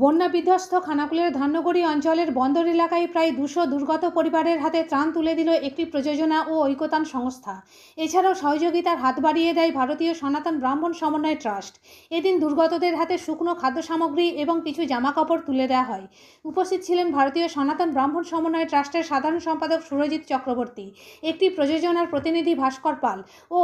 বন্যা বিধ্বস্ত খানাকুলের ধান্যগড়ি অঞ্চলের বন্দর এলাকায় প্রায় দুশো দুর্গত পরিবারের হাতে ত্রাণ তুলে দিল একটি প্রযোজনা ও ঐকতান সংস্থা। এছাড়াও সহযোগিতার হাত বাড়িয়ে দেয় ভারতীয় সনাতন ব্রাহ্মণ সমন্বয় ট্রাস্ট। এদিন দুর্গতদের হাতে শুকনো খাদ্য সামগ্রী এবং কিছু জামাকাপড় তুলে দেওয়া হয়। উপস্থিত ছিলেন ভারতীয় সনাতন ব্রাহ্মণ সমন্বয় ট্রাস্টের সাধারণ সম্পাদক সুরজিৎ চক্রবর্তী, একটি প্রযোজনার প্রতিনিধি ভাস্কর পাল ও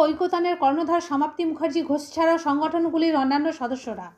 ঐকতানের কর্ণধার সমাপ্তি মুখার্জি ঘোষ ছাড়াও সংগঠনগুলির অন্যান্য সদস্যরা।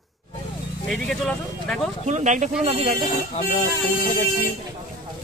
এইদিকে চলে আসো। দেখো খুলুন ব্যাগটা খুলুন আপনি ব্যাগটা খুলুন। আমরা পৌঁছে গেছি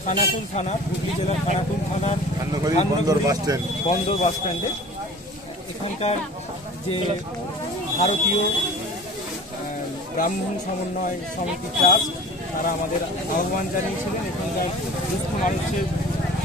খানাকুল থানা হুগলি জেলার খানাকুল থানার বন্দর বাস স্ট্যান্ড। বন্দর বাস স্ট্যান্ডে এখানকার যে ভারতীয় ব্রাহ্মণ সমন্বয় সমিতি ট্রাস্ট তারা আমাদের আহ্বান জানিয়েছিলেন এখানকার দুস্থ মানুষের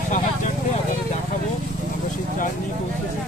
সাহায্যার্থে আপনাদের দেখাবো আমরা সেই ত্রাণ নিয়ে পৌঁছেছি।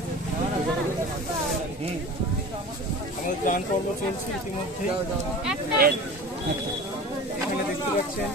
হুম। আমাদের ত্রাণ পর্ব চলছে ইতিমধ্যে। এখানে দেখতে পাচ্ছেন,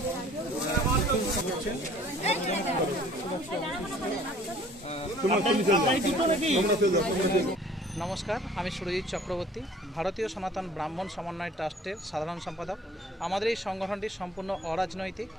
নমস্কার, আমি সুরজিৎ চক্রবর্তী, ভারতীয় সনাতন ব্রাহ্মণ সমন্বয় ট্রাস্টের সাধারণ সম্পাদক। আমাদের এই সংগঠনটি সম্পূর্ণ অরাজনৈতিক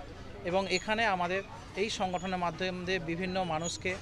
এবং এখানে আমাদের এই সংগঠনের মাধ্যমে বিভিন্ন মানুষকে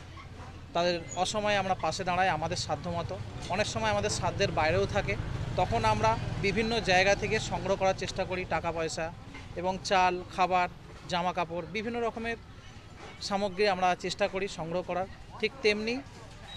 তাদের অসময়ে আমরা পাশে দাঁড়াই আমাদের সাধ্যমতো। অনেক সময় আমাদের সাধ্যের বাইরেও থাকে। তখন আমরা বিভিন্ন জায়গা থেকে সংগ্রহ করার চেষ্টা করি টাকা পয়সা এবং চাল, খাবার জামা কাপড় বিভিন্ন রকমের সামগ্রী আমরা চেষ্টা করি সংগ্রহ করার। ঠিক তেমনি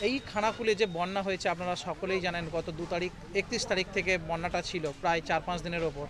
এই খানাকুলে যে বন্যা হয়েছে আপনারা সকলেই জানেন গত দু তারিখ, একত্রিশ তারিখ থেকে বন্যাটা ছিল প্রায় চার পাঁচ দিনের ওপর।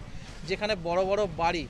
যেখানে বড় বড় বাড়ি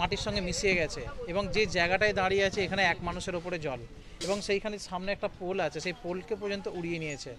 মাটির সঙ্গে মিশিয়ে গেছে এবং যে জায়গাটায় দাঁড়িয়ে আছে এখানে এক মানুষের ওপরে জল। এবং সেইখানে সামনে একটা পোল আছে, সেই পোলকে পর্যন্ত উড়িয়ে নিয়েছে।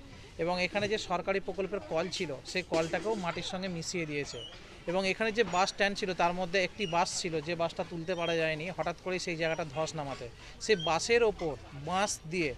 এবং এখানে যে সরকারি প্রকল্পের কল ছিল, সেই কলটাকেও মাটির সঙ্গে মিশিয়ে দিয়েছে। এবং এখানে যে বাস স্ট্যান্ড ছিল, তার মধ্যে একটি বাস ছিল, যে বাসটা তুলতে পারা যায়নি। হঠাৎ করেই সেই জায়গাটা ধস নামাতে। সেই বাসের ওপর বাঁশ দিয়ে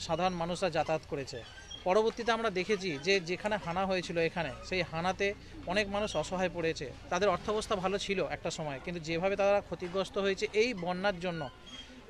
সাধারণ মানুষরা যাতায়াত করেছে। পরবর্তীতে আমরা দেখেছি যে যেখানে হানা হয়েছিল এখানে, সেই হানাতে অনেক মানুষ অসহায় পড়েছে। তাদের অর্থাবস্থা ভালো ছিল একটা সময়, কিন্তু যেভাবে তারা ক্ষতিগ্রস্ত হয়েছে এই বন্যার জন্য,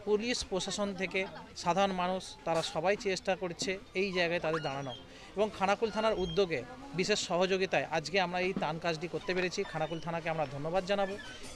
পুলিশ, প্রশাসন থেকে সাধারণ মানুষ, তারা সবাই চেষ্টা করছে এই জায়গায় তাদের দাঁড়ানো। এবং খানাকুল থানার উদ্যোগে বিশেষ সহযোগিতায় আজকে আমরা এই তান কাজটি করতে পেরেছি। খানাকুল থানাকে আমরা ধন্যবাদ জানাব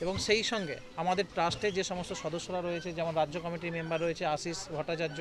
এবং সেই সঙ্গে আমাদের ট্রাস্টে যে সমস্ত সদস্যরা রয়েছে, যেমন রাজ্য কমিটির মেম্বার রয়েছে আশিস ভট্টাচার্য,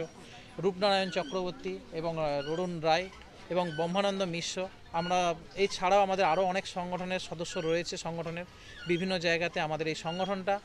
রূপনারায়ণ চক্রবর্তী এবং রুরুন রায় এবং ব্রহ্মানন্দ মিশ্র। আমরা এই ছাড়াও আমাদের আরও অনেক সংগঠনের সদস্য রয়েছে সংগঠনের। বিভিন্ন জায়গাতে আমাদের এই সংগঠনটা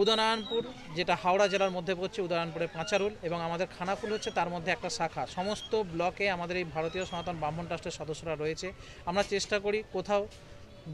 উদয়নারায়ণপুর, যেটা হাওড়া জেলার মধ্যে পড়ছে উদয়নারায়ণপুরে পাঁচারুল এবং আমাদের খানাকুল হচ্ছে তার মধ্যে একটা শাখা। সমস্ত ব্লকে আমাদের এই ভারতীয় সনাতন ব্রাহ্মণ ট্রাস্টের সদস্যরা রয়েছে। আমরা চেষ্টা করি কোথাও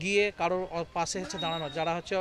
গিয়ে কারোর পাশে হচ্ছে দাঁড়ানো যারা হচ্ছে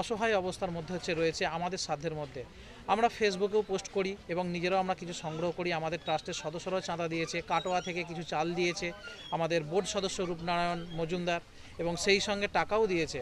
অসহায় অবস্থার মধ্যে হচ্ছে রয়েছে আমাদের সাধ্যের মধ্যে। আমরা ফেসবুকেও পোস্ট করি এবং নিজেরাও আমরা কিছু সংগ্রহ করি। আমাদের ট্রাস্টের সদস্যরাও চাঁদা দিয়েছে, কাটোয়া থেকে কিছু চাল দিয়েছে, আমাদের বোর্ড সদস্য রূপনারায়ণ মজুমদার এবং সেই সঙ্গে টাকাও দিয়েছে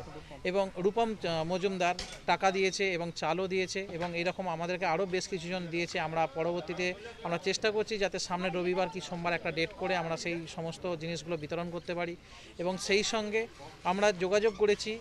এবং রূপম মজুমদার টাকা দিয়েছে এবং চালও দিয়েছে এবং এরকম আমাদেরকে আরও বেশ কিছুজন দিয়েছে। আমরা পরবর্তীতে আমরা চেষ্টা করছি যাতে সামনের রবিবার কি সোমবার একটা ডেট করে আমরা সেই সমস্ত জিনিসগুলো বিতরণ করতে পারি এবং সেই সঙ্গে আমরা যোগাযোগ করেছি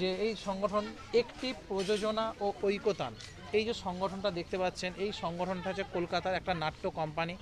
যে এই সংগঠন একটি প্রযোজনা ও ঐকতান এই যে সংগঠনটা দেখতে পাচ্ছেন, এই সংগঠনটা হচ্ছে কলকাতার একটা নাট্য কোম্পানি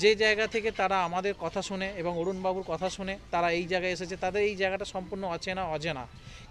যে জায়গা থেকে তারা আমাদের কথা শুনে এবং অরুণবাবুর কথা শুনে তারা এই জায়গায় এসেছে। তাদের এই জায়গাটা সম্পূর্ণ অচেনা, অজেনা।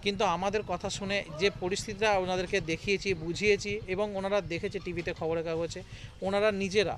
কিন্তু আমাদের কথা শুনে যে পরিস্থিতিটা ওনাদেরকে দেখিয়েছি, বুঝিয়েছি এবং ওনারা দেখেছে টিভিতে খবরের কাগজে, ওনারা নিজেরা।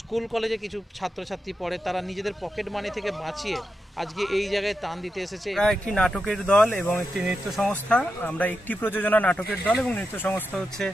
স্কুল, কলেজে কিছু ছাত্রছাত্রী পড়ে, তারা নিজেদের পকেট মানি থেকে বাঁচিয়ে আজকে এই জায়গায় টান দিতে এসেছে। একটি নাটকের দল এবং একটি নৃত্য সংস্থা। আমরা একটি প্রযোজনা নাটকের দল এবং নৃত্য সংস্থা হচ্ছে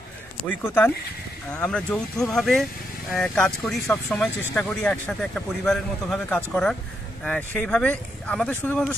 ঐকতান আহ, আমরা যৌথভাবে কাজ করি সব সময় চেষ্টা করি একসাথে একটা পরিবারের মতোভাবে কাজ করার। সেইভাবে আমাদের শুধুমাত্র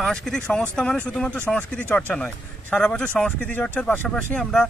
সাংস্কৃতিক সংস্থা মানে শুধুমাত্র সংস্কৃতি চর্চা নয় সারা বছর সংস্কৃতি চর্চার পাশাপাশি আমরা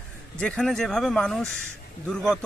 যেখানে যেভাবে মানুষ দুর্গত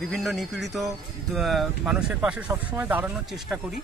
বিভিন্ন নিপীড়িত মানুষের পাশে সবসময় দাঁড়ানোর চেষ্টা করি।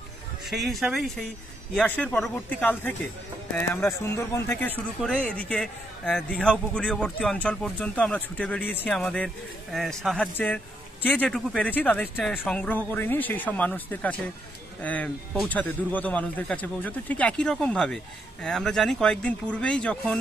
সেই হিসাবেই সেই ইয়াসের পরবর্তী কাল থেকে আমরা সুন্দরবন থেকে শুরু করে এদিকে দীঘা উপকূলীয়বর্তী অঞ্চল পর্যন্ত আমরা ছুটে বেরিয়েছি আমাদের সাহায্যের যে যেটুকু পেরেছি তাদের সংগ্রহ করে নিয়ে সেই সব মানুষদের কাছে পৌঁছাতে, দুর্গত মানুষদের কাছে পৌঁছাতে ঠিক একই রকমভাবে আমরা জানি কয়েকদিন পূর্বেই যখন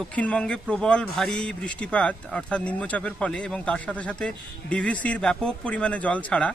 দক্ষিণবঙ্গে প্রবল ভারী বৃষ্টিপাত অর্থাৎ নিম্নচাপের ফলে এবং তার সাথে সাথে ডিভিসির ব্যাপক পরিমাণে জল ছাড়া,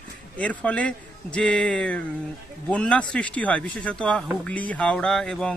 এর ফলে যে বন্যা সৃষ্টি হয়, বিশেষত হুগলি, হাওড়া এবং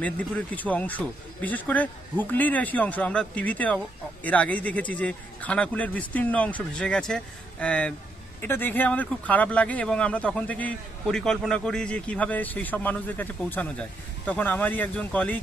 মেদিনীপুরের কিছু অংশ, বিশেষ করে হুগলির বেশি অংশ, আমরা টিভিতে এর আগেই দেখেছি যে খানাকুলের বিস্তীর্ণ অংশ ভেসে গেছে এটা দেখে আমাদের খুব খারাপ লাগে এবং আমরা তখন থেকেই পরিকল্পনা করি যে কীভাবে সেই সব মানুষদের কাছে পৌঁছানো যায়। তখন আমারই একজন কলিগ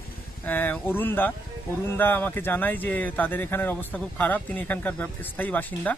অরুণদা অরুণদা আমাকে জানায় যে তাদের এখানের অবস্থা খুব খারাপ, তিনি এখানকার স্থায়ী বাসিন্দা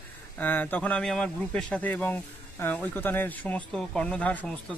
তখন আমি আমার গ্রুপের সাথে এবং আহ, ঐকতানের সমস্ত কর্ণধার সমস্ত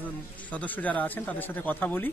সদস্য যারা আছেন তাদের সাথে কথা বলি।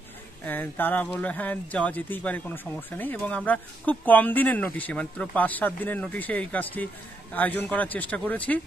তারা বলল হ্যাঁ যাওয়া যেতেই পারে কোনো সমস্যা নেই। এবং আমরা খুব কম দিনের নোটিশে মাত্র পাঁচ সাত দিনের নোটিশে এই কাজটি আয়োজন করার চেষ্টা করেছি।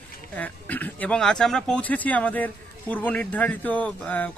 এবং আজ আমরা পৌঁছেছি আমাদের পূর্ব নির্ধারিত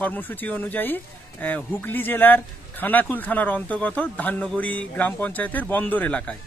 কর্মসূচি অনুযায়ী হুগলি জেলার খানাকুল থানার অন্তর্গত ধান্যগড়ি গ্রাম পঞ্চায়েতের বন্দর এলাকায়।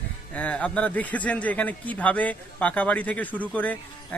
আপনারা দেখেছেন যে এখানে কীভাবে পাকা বাড়ি থেকে শুরু করে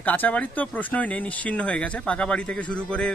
কাঁচা বাড়ির তো প্রশ্নই নেই, নিশ্চিন্ন হয়ে গেছে। পাকা বাড়ি থেকে শুরু করে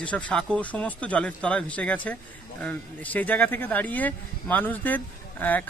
যেসব সাঁকো সমস্ত জলের তলায় ভেসে গেছে। সেই জায়গা থেকে দাঁড়িয়ে মানুষদের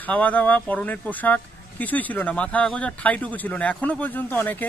খাওয়া দাওয়া, পরনের পোশাক কিছুই ছিল না, মাথা গোজার ঠাইটুকু ছিল না। এখনও পর্যন্ত অনেকে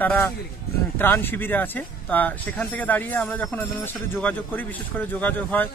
তারা ত্রাণ শিবিরে আছে। তা সেখান থেকে দাঁড়িয়ে আমরা যখন ওদের সাথে যোগাযোগ করি, বিশেষ করে যোগাযোগ হয়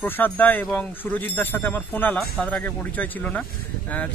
প্রসাদ দা এবং সুরজিৎ দার সাথে আমার ফোন আলাপ তাদের আগে পরিচয় ছিল না।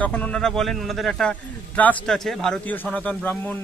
তখন ওনারা বলেন, ওনাদের একটা ট্রাস্ট আছে, ভারতীয় সনাতন ব্রাহ্মণ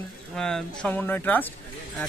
সমন্বয় ট্রাস্ট।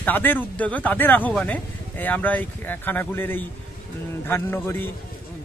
তাদের উদ্যোগে, তাদের আহ্বানে আমরা এই খানাকুলের এই ধাননগরী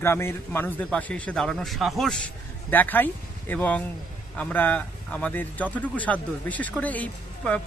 গ্রামের মানুষদের পাশে এসে দাঁড়ানোর সাহস দেখাই এবং আমরা আমাদের যতটুকু সাধ্য, বিশেষ করে এই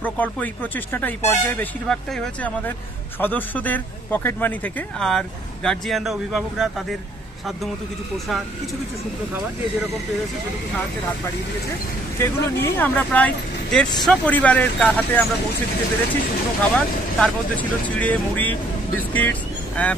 প্রকল্প, এই প্রচেষ্টাটা এই পর্যায়ে বেশিরভাগটাই হয়েছে আমাদের সদস্যদের পকেট মানি থেকে, আর গার্জিয়ানরা অভিভাবকরা তাদের সাধ্যমতো কিছু পোশাক, কিছু কিছু শুকনো খাবার যে যেরকম পেয়েছে সেটুকু সাহায্যের হাত বাড়িয়ে দিয়েছে। সেগুলো নিয়েই আমরা প্রায় দেড়শো পরিবারের হাতে আমরা পৌঁছে দিতে পেরেছি শুকনো খাবার। তার মধ্যে ছিল চিড়ে, মুড়ি, বিস্কিটস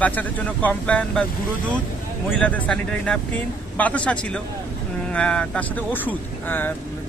বাচ্চাদের জন্য কমপ্ল্যান বা গুঁড়ো দুধ মহিলাদের স্যানিটারি ন্যাপকিন বাতাসা ছিল তার সাথে ওষুধ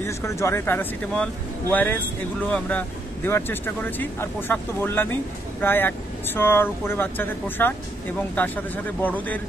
বিশেষ করে জ্বরের প্যারাসিটামল ওআরএস এগুলো আমরা দেওয়ার চেষ্টা করেছি। আর পোশাক তো বললামই, প্রায় একশোর উপরে বাচ্চাদের পোশাক এবং তার সাথে সাথে বড়দের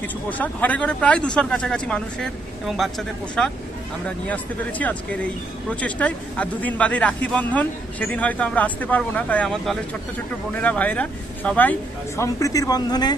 কিছু পোশাক। ঘরে ঘরে প্রায় দুশোর কাছাকাছি মানুষের এবং বাচ্চাদের পোশাক আমরা নিয়ে আসতে পেরেছি আজকের এই প্রচেষ্টায়। আর দুদিন বাদে রাখি বন্ধন, সেদিন হয়তো আমরা আসতে পারব না, তাই আমার দলের ছোট্ট ছোট্ট বোনেরা, ভাইয়েরা, সবাই সম্প্রীতির বন্ধনে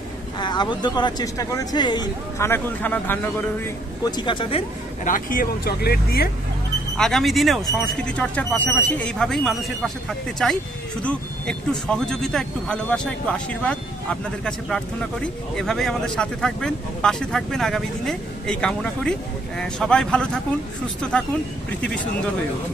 আবদ্ধ করার চেষ্টা করেছে এই খানাকুল থানা ধান্যগরের কচি কাচাদের রাখি এবং চকলেট দিয়ে। আগামী দিনেও সংস্কৃতি চর্চার পাশাপাশি এইভাবেই মানুষের পাশে থাকতে চাই। শুধু একটু সহযোগিতা, একটু ভালোবাসা, একটু আশীর্বাদ আপনাদের কাছে প্রার্থনা করি। এভাবেই আমাদের সাথে থাকবেন, পাশে থাকবেন আগামী দিনে এই কামনা করি। সবাই ভালো থাকুন, সুস্থ থাকুন, পৃথিবী সুন্দর হয়ে উঠুন